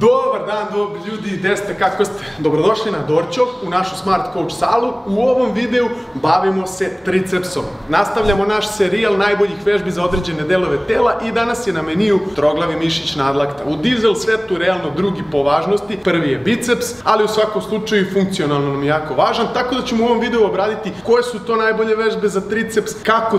Dobar dan, dobri ljudi, gde ste, kako ste? Dobrodošli na Dorčov, u našu Smart Coach salu. U ovom videu bavimo se tricepsom. Nastavljamo naš serijal najboljih vežbi za određene delove tela i danas je na meniju troglavi mišić nadlakta. U dizel svetu realno drugi po važnosti, prvi je biceps, ali u svakom slučaju funkcionalno nam je jako važan, tako da ćemo u ovom videu obraditi koje su to najbolje vežbe za triceps, kako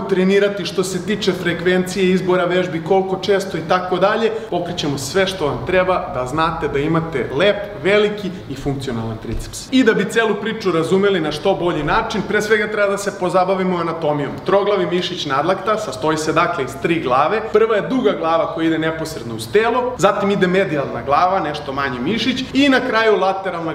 trenirati što se tiče frekvencije izbora vežbi, koliko često i tako dalje. Pokrićemo sve što vam treba da znate znate da imate lep, veliki i funkcionalan triceps. I da bi celu priču razumeli na što bolji način, pre svega treba da se pozabavimo anatomijom. Troglavi mišić nadlakta sastoji se dakle iz tri glave. Prva je duga glava koja ide neposredno uz telo, zatim ide medijalna glava, nešto manji mišić i na kraju lateralna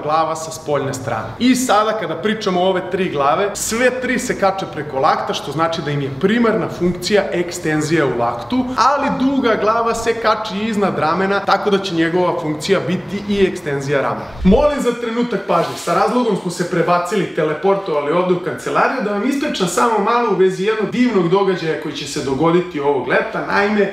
glava sa spoljne strane. I sada kada pričamo o ove tri glave, sve tri se kače preko lakta, što znači da im je primarna funkcija ekstenzija u laktu, ali duga glava se kači iznad ramena, tako da će njegova funkcija funkcija biti i ekstenzija ramena. Molim za trenutak pažnje, sa razlogom smo se prebacili, teleportovali ovde u kancelariju, da vam ispričam samo malo u vezi jednog divnog događaja koji će se dogoditi ovog leta. Naime,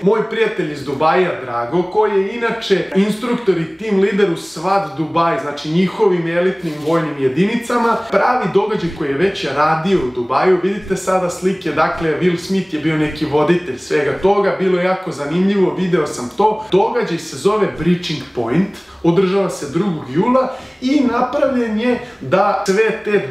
moj prijatelj iz Dubaja, Drago, koji je inače instruktor i team lider u SWAT Dubaj, znači njihovim elitnim vojnim jedinicama, pravi događaj koji je već radio u Dubaju. Vidite sada slike, dakle, Will Smith je bio neki voditelj svega toga, bilo je jako zanimljivo, video sam to. Događaj se zove Breaching Point Point, održava se 2. jula i napravljen je da sve te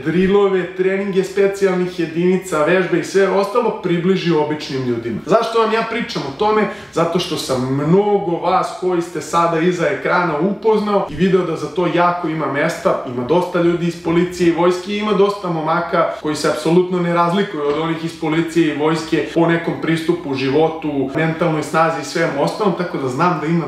drilove, treninge specijalnih jedinica, vežbe i sve ostalo približi običnim ljudima. Zašto vam ja pričam o tome? Zato što sam mnogo vas koji ste sada iza ekrana upoznao i video da za to jako ima mesta, ima dosta ljudi iz policije i vojske ima dosta momaka koji se apsolutno ne razlikuju od onih iz policije i vojske po nekom pristupu, životu, mentalnoj snazi i svemu ostalom, tako da znam da ima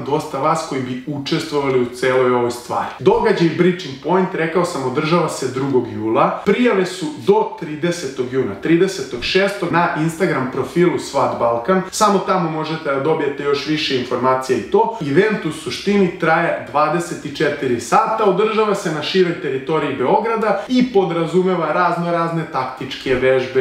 dosta vas koji bi učestvovali u celoj ovoj stvari. Događaj Breaching Point, rekao sam, održava se 2. jula. Prijave su do 30. juna, 36. na Instagram profilu Svat Balkan. Samo tamo možete da dobijete još više informacija i to. Event u suštini traje 24 sata, održava se na široj teritoriji Beograda i podrazumeva razno razne taktičke vežbe,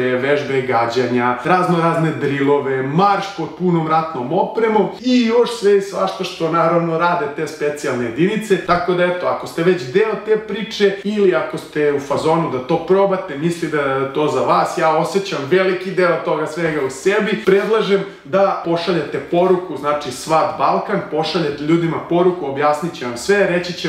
vežbe gađanja, razno razne drilove, marš pod punom ratnom opremom i još sve i svašta što naravno rade te specijalne jedinice. Tako da eto, ako ste već deo te priče ili ako ste u fazonu da to probate, misli da je to za vas, ja osjećam veliki deo toga svega u sebi, predlažem da pošaljete poruku, znači Svat Balkan, pošaljete ljudima poruku, objasnit će vam sve, reći će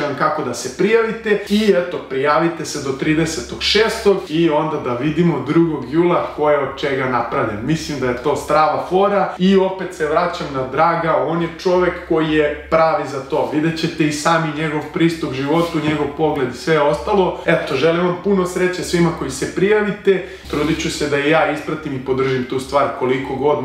vam kako da se prijavite i eto, prijavite se do 36. i onda da vidimo 2. jula ko je od čega napravljen. Mislim da je to strava fora i opet se vraćam na Draga, on je čovek koji je pravi za to. Vidjet ćete i sami njegov pristup životu, njegov pogled i sve ostalo. Eto, želim vam puno sreće svima koji se prijavite. Trudit ću se da i ja ispratim i podržim tu stvar koliko god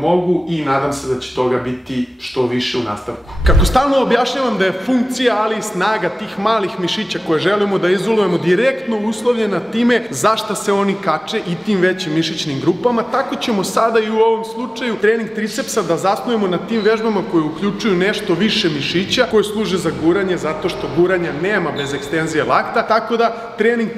mogu i nadam se da će toga biti što više u nastavku. Kako stalno objašnjavam da je funkcija, ali i snaga tih malih mišića koje želimo da izolujemo direktno uslovljena time zašta se oni kače i tim većim mišićnim grupama, tako ćemo sada i u ovom slučaju trening tricepsa da zasnujemo na tim vežbama koje uključuju nešto više mišića koje služe za guranje, zato što guranja nema bez ekstenzije lakta, tako da trening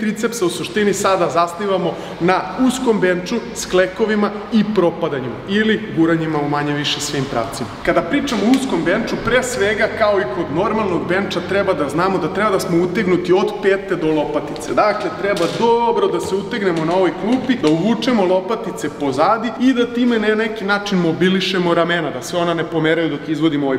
tricepsa u suštini sada zasnivamo na uskom benču s klekovima i propadanjima ili guranjima u manje više svim pravcima. Kada pričamo o uskom benču, pre svega kao i kod normalnog benča treba da znamo da treba da smo utegnuti od pete do lopatice. Dakle, treba dobro da se utegnemo na ovoj klupi, da uvučemo lopatice pozadi i da time na neki način mobilišemo ramena, da se ona ne pomeraju dok izvodimo ovaj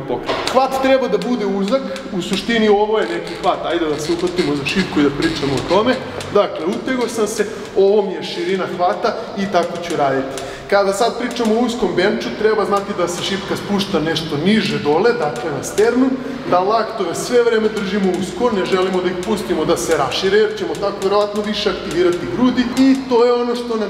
pokret. Hvat treba da bude uzak, u suštini ovo je neki hvat, ajde da se uhvatimo za šipku i da pričamo o tome. Dakle, utego sam se, ovo mi je širina hvata i tako ću raditi. Kada sad pričamo o uskom benču, treba znati da se šipka spušta nešto niže dole, dakle na sternu, da laktove sve vreme držimo usko, ne želimo da ih pustimo da se rašire, jer ćemo tako vjerovatno više aktivirati grudi i to je ono što nam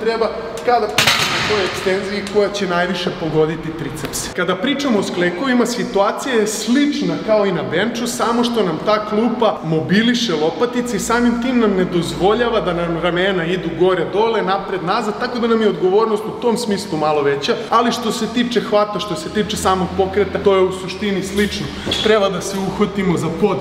treba kada pričamo toj ekstenziji koja će najviše pogoditi tricepse. Kada pričamo o sklekovima, situacija je slična kao i na benču, samo što nam ta klupa mobiliše lopatice i samim tim nam ne dozvoljava da nam ramena idu gore, dole, napred, nazad, tako da nam je odgovornost u tom smislu malo veća, ali što se tiče hvata, što se tiče samog pokreta, to je u suštini slično. Treba da se uhvatimo za pod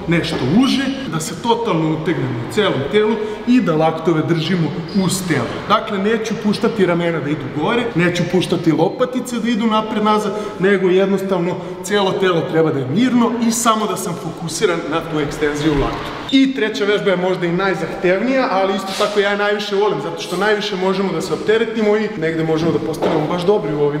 nešto uže, da se totalno utegnemo u celom telu i da laktove držimo uz telo. Dakle, neću puštati ramena da idu gore, neću puštati lopatice da idu napred nazad, nego jednostavno cijelo telo treba da je mirno i samo da sam fokusiran na tu ekstenziju laktu. I treća vežba je možda i najzahtevnija, ali isto tako ja je najviše volim, zato što najviše možemo da se opteretimo i negde možemo da postanemo baš dobri u ovim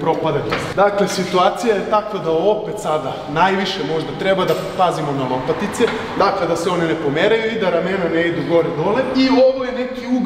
propadanjima. Dakle, situacija je takva da opet sada najviše možda treba da pazimo na lopatice, dakle da se one ne pomeraju i da ramena ne idu gore dole i ovo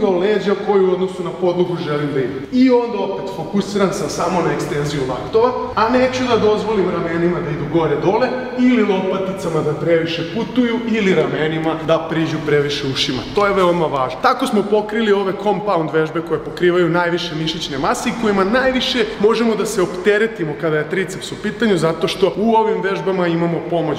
ugao leđa koji u odnosu na podlogu želim da ide. I onda opet fokusiran sam samo na ekstenziju laktova, a neću da dozvolim ramenima da idu gore dole ili lopaticama da previše putuju ili ramenima da priđu previše ušima. To je veoma važno. Tako smo pokrili ove compound vežbe koje pokrivaju najviše mišićne mase i kojima najviše možemo da se opteretimo kada je triceps u pitanju, zato što u ovim vežbama imamo pomoć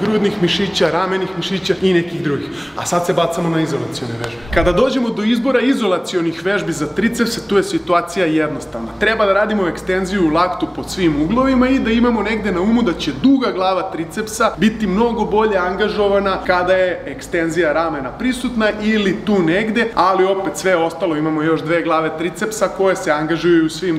grudnih mišića, ramenih mišića i nekih drugih. A sad se bacamo na izolacione vežbe. Kada dođemo do izbora izolacionih vežbi za tricepse, tu je situacija jednostavna. Treba da radimo ekstenziju laktu pod svim uglovima i da imamo negde na umu da će duga glava tricepsa biti mnogo bolje angažovana kada je ekstenzija tenzija ramena prisutna ili tu negde, ali opet sve ostalo imamo još dve glave tricepsa koje se angažuju u svim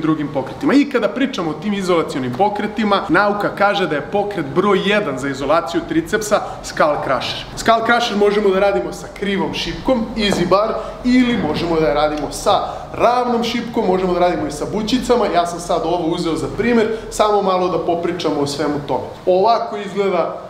drugim pokretima. I kada pričamo o tim izolacionim pokretima, nauka kaže da je pokret broj 1 za izolaciju tricepsa skull crusher. Skull crusher možemo da radimo sa krivom šipkom, easy bar, ili možemo da je radimo sa ravnom šipkom, možemo da radimo i sa bućicama. Ja sam sad ovo uzeo za primer, samo malo da popričamo o svemu tome. Ovako izgleda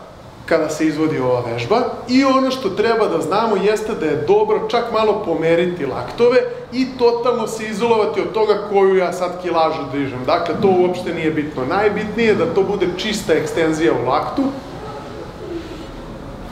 kada se izvodi ova vežba i ono što treba da znamo jeste da je dobro čak malo pomeriti laktove i totalno se izolovati od toga koju ja sad kilažu dižem. Dakle, to uopšte nije bitno. Najbitnije je da to bude čista ekstenzija u laktu,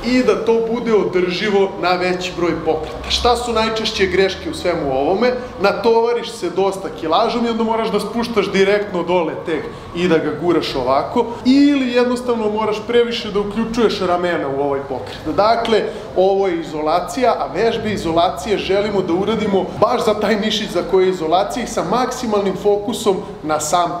i da to bude održivo na veći broj pokreta. Šta su najčešće greške u svemu ovome? Natovariš se dosta kilažom i onda moraš da spuštaš direktno dole teg i da ga guraš ovako ili jednostavno moraš previše da uključuješ ramena u ovaj pokret. Dakle, ovo je izolacija, a vežbe izolacije želimo da uradimo baš za taj mišić za koje je izolacija i sa maksimalnim fokusom na sam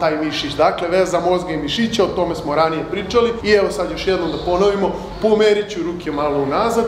taj mišić. Dakle, veza mozga i mišića, o tome smo ranije pričali i evo sad još jednom da ponovimo, pomerit ću ruke malo unazad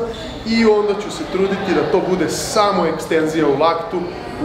i onda ću se truditi da to bude samo ekstenzija u laktu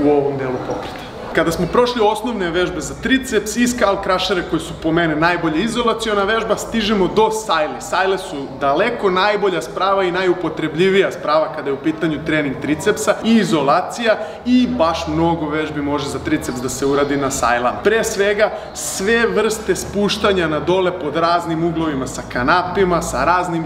u ovom delu pokreta. Kada smo prošli osnovne vežbe za triceps i skull crushera koji su po mene najbolje izolaciona vežba, stižemo do sajle. Sajle su daleko najbolja sprava i najupotrebljivija sprava kada je u pitanju trening tricepsa i izolacija i baš mnogo vežbi može za triceps da se uradi na sajlama. Pre svega, sve vrste spuštanja na dole pod raznim uglovima sa kanapima, sa raznim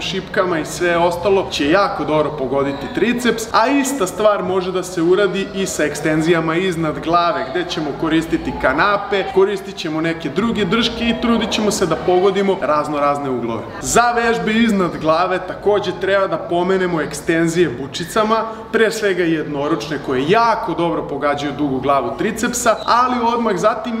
šipkama i sve ostalo će jako dobro pogoditi triceps, a ista stvar može da se uradi i sa ekstenzijama iznad glave, gde ćemo koristiti kanape, koristit ćemo neke druge drške i trudit ćemo se da pogodimo razno razne uglove. Za vežbe iznad glave takođe treba da pomenemo ekstenzije bučicama, pre svega jednoručne koje jako dobro pogađaju dugu glavu tricepsa, ali odmah zatim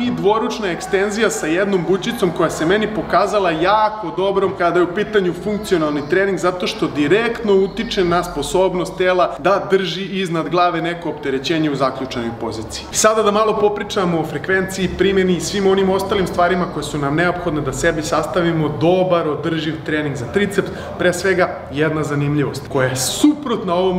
i dvoručna ekstenzija sa jednom bučicom koja se meni pokazala jako dobrom kada je u pitanju funkcionalni trening zato što direktno utiče na sposobnost tela da drži iznad glave neko opterećenje u zaključanoj poziciji. Sada da malo malo popričamo o frekvenciji, primjeni i svim onim ostalim stvarima koje su nam neophodne da sebi sastavimo dobar, održiv trening za triceps, pre svega jedna zanimljivost koja je suprotna ovom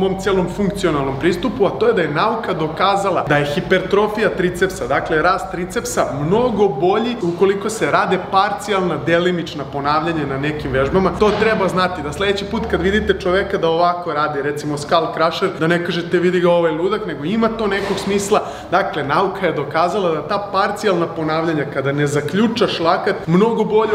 mom celom funkcionalnom pristupu, a to je da je nauka dokazala da je hipertrofija tricepsa, dakle rast tricepsa, mnogo bolji ukoliko se rade parcijalna, delimična ponavljanja na nekim vežbama. To treba znati, da sledeći put kad vidite čoveka da ovako radi, recimo skull crusher, da ne kažete vidi ga ovaj ludak, nego ima to nekog smisla. Dakle, nauka nauka je dokazala da ta parcijalna ponavljanja kada ne zaključaš lakat mnogo bolje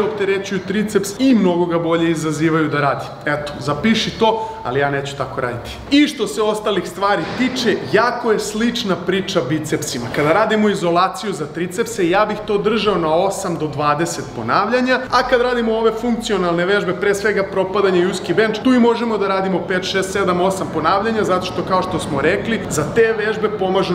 opterećuju triceps i mnogo ga bolje izazivaju da radi. Eto, zapiši to, ali ja neću tako raditi. I što se ostalih stvari tiče, jako je slična priča bicepsima. Kada radimo izolaciju za tricepse, ja bih to držao na 8 do 20 ponavljanja, a kad radimo ove funkcionalne vežbe, pre svega propadanje i uski bench, tu i možemo da radimo 5, 6, 7, 8 ponavljanja, zato što kao što smo rekli, za te vežbe pomažu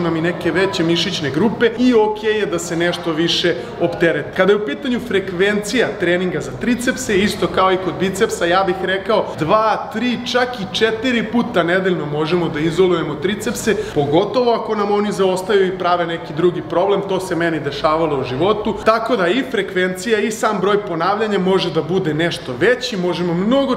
nam i neke veće mišićne grupe i ok je da se nešto više optereti. Kada je u pitanju frekvencija treninga za tricepse, isto kao i kod bicepsa, ja bih rekao 2, 3, čak i četiri puta nedeljno možemo da izolujemo tricepse, pogotovo ako nam oni zaostaju i prave neki drugi problem, to se meni dešavalo u životu, tako da i frekvencija i sam broj ponavljanja može da bude nešto veći, možemo mnogo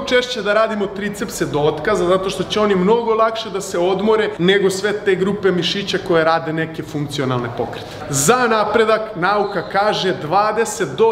češće da radimo tricepse do otkaza, zato što će oni mnogo lakše da se odmore nego sve te grupe mišića koje rade neke funkcionalne pokrete. Za napredak nauka kaže 20 do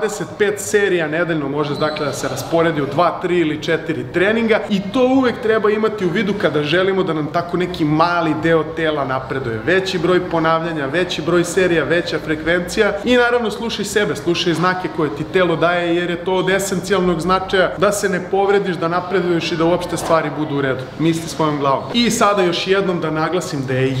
25 serija nedeljno može dakle da se rasporedi u 2, 3 ili 4 treninga i to uvek treba imati u vidu kada želimo da nam tako neki mali deo tela napreduje. Veći broj ponavljanja, veći broj serija, veća frekvencija i naravno slušaj sebe, slušaj znake koje ti telo daje jer je to od esencijalnog značaja da se ne povrediš, da napreduješ i da uopšte stvari budu u redu. Misli svojom glavom. I sada još jednom da naglasim da je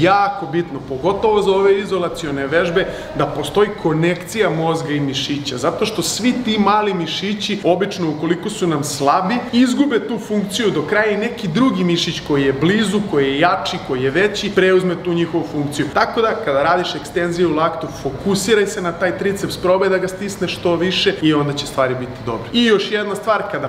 jako bitno, pogotovo za ove izolacione vežbe, da postoji konekcija mozga i mišića, zato što svi ti mali mišići, obično ukoliko su nam slabi, izgube tu funkciju do kraja neki drugi mišić koji je blizu, koji je jači, koji je veći, preuzme tu njihovu funkciju. Tako da, kada radiš ekstenziju laktu, fokusiraj se na taj triceps, probaj da ga stisneš što više i onda će stvari biti dobre. I još jedna stvar, kada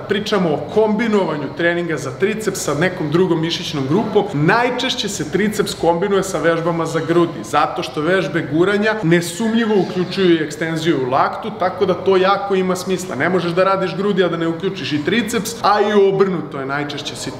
pričamo o kombinovanju treninga za triceps sa nekom drugom mišićnom grupom, najčešće se triceps kombinuje sa vežbama za grudi, zato što vežbe guranja nesumnjivo uključuju i ekstenziju u laktu, tako da to jako ima smisla. Ne možeš da radiš grudi, a da ne uključiš i triceps, a i obrnuto je najčešća situacija.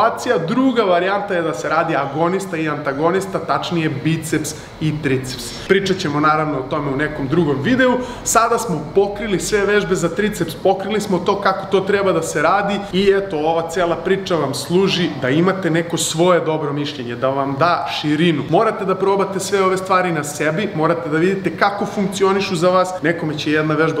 Druga varijanta je da se radi agonista i antagonista, tačnije biceps i triceps. Pričat ćemo naravno o tome u nekom drugom videu. Sada smo pokrili sve vežbe za triceps, pokrili smo to kako to treba da se radi i eto, ova cela priča vam služi da imate neko svoje dobro mišljenje, da vam da širinu. Morate da probate sve ove stvari na sebi, morate da vidite kako funkcionišu za vas. Nekome će jedna vežba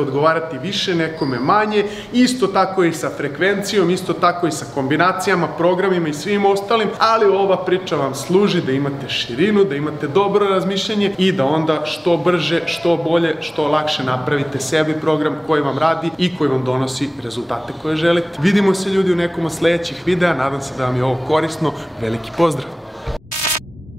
odgovarati više, nekome manje. Isto tako i sa frekvencijom, isto tako i sa kombinacijama, programima i svim ostalim, ali ova priča vam služi da imate širinu, da imate dobro razmišljanje i da onda što brže, što bolje, što lakše napravite sebi program koji vam radi i koji vam donosi rezultate koje želite. Vidimo se ljudi u nekom od sledećih videa, nadam se da vam je ovo korisno. Veliki pozdrav!